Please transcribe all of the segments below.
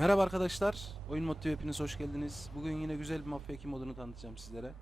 Merhaba arkadaşlar. Oyun Motive hepiniz hoş geldiniz. Bugün yine güzel bir Mafya 2 modunu tanıtacağım sizlere.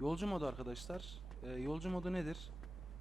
Yolcu modu arkadaşlar. Ee, yolcu modu nedir?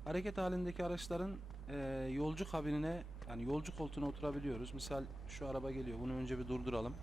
Hareket halindeki araçların e, yolcu kabinine yani yolcu koltuğuna oturabiliyoruz. Misal şu araba geliyor. Bunu önce bir durduralım.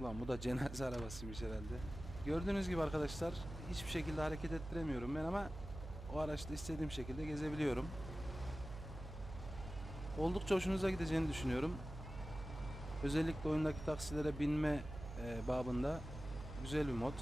Ulan bu da cenaze arabasıymış herhalde. Gördüğünüz gibi arkadaşlar hiçbir şekilde hareket ettiremiyorum ben ama o araçta istediğim şekilde gezebiliyorum. Oldukça hoşunuza gideceğini düşünüyorum. Özellikle oyundaki taksilere binme e, babında güzel bir mod.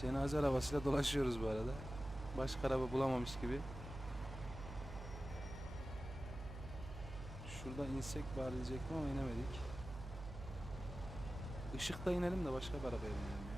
Cenaze arabasıyla dolaşıyoruz bu arada. Başka araba bulamamış gibi. Şurada insek bari diyecektim ama inemedik. Işıkta inelim de başka bir arabaya binelim ya.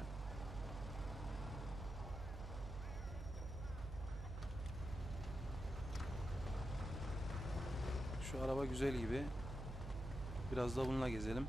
Şu araba güzel gibi. Biraz da bununla gezelim.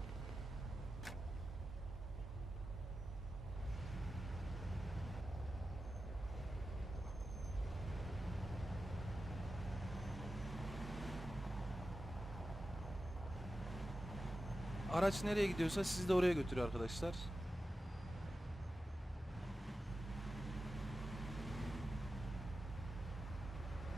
Araç nereye gidiyorsa sizi de oraya götürüyor arkadaşlar.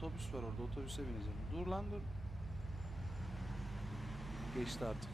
Otobüs var orada. Otobüse bineceğim. Dur lan dur. Geçti artık.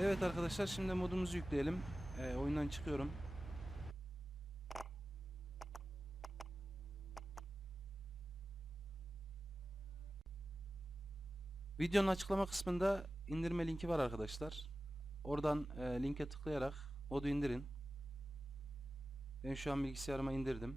Evet arkadaşlar şimdi modumuzu yükleyelim. Ee, oyundan çıkıyorum. Videonun açıklama kısmında indirme linki var arkadaşlar. Oradan e, linke tıklayarak modu indirin. Ben şu an bilgisayarıma indirdim.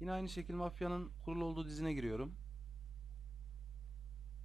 Yine aynı şekilde mafyanın kurulu olduğu dizine giriyorum.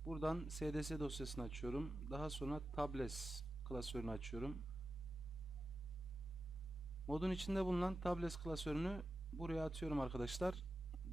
Buradan SDS dosyasını açıyorum. Daha sonra Tables klasörünü açıyorum. Modun içinde bulunan Tables klasörünü buraya atıyorum arkadaşlar.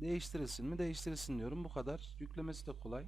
Değiştirilsin mi? Değiştirilsin diyorum. Bu kadar. Yüklemesi de kolay.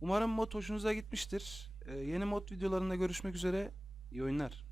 Umarım mod hoşunuza gitmiştir. Ee, yeni mod videolarında görüşmek üzere. İyi oyunlar.